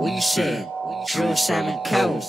We mm. said, Drew Simon Cole.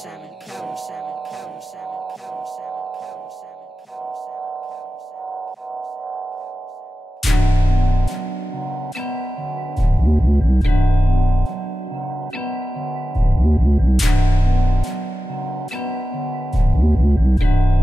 Thank you.